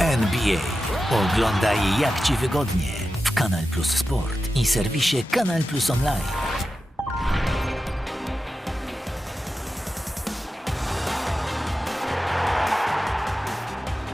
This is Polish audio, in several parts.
NBA. Oglądaj jak Ci wygodnie w Kanal Plus Sport i serwisie Kanal Plus Online.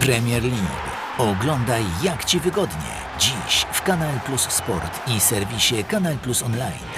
Premier League. Oglądaj jak Ci wygodnie. Dziś w Kanal Plus Sport i serwisie Kanal Plus Online.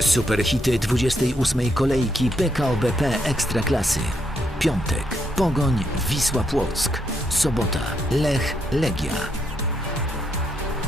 Superhity 28. kolejki PKO BP Ekstraklasy. Piątek. Pogoń Wisła Płock. Sobota. Lech Legia.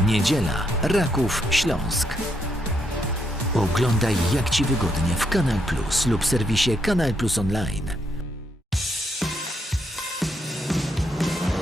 Niedziela. Raków Śląsk. Oglądaj jak Ci wygodnie w Kanal Plus lub serwisie Kanal Plus Online.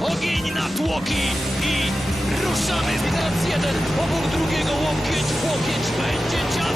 Ogień na tłoki i ruszamy. Teraz jeden, obok drugiego łokieć łokieć. Będzie ciasno,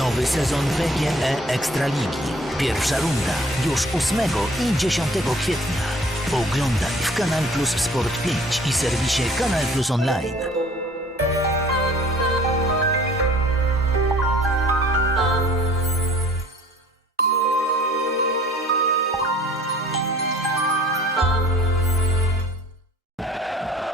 Nowy sezon PGE Ekstraligi. Pierwsza runda już 8 i 10 kwietnia. Oglądaj w Kanal Plus Sport 5 i serwisie Kanal Plus Online.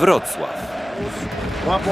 Wrocław. Łapo,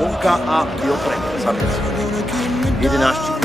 Łąka, a Piotrek. Samiec. 11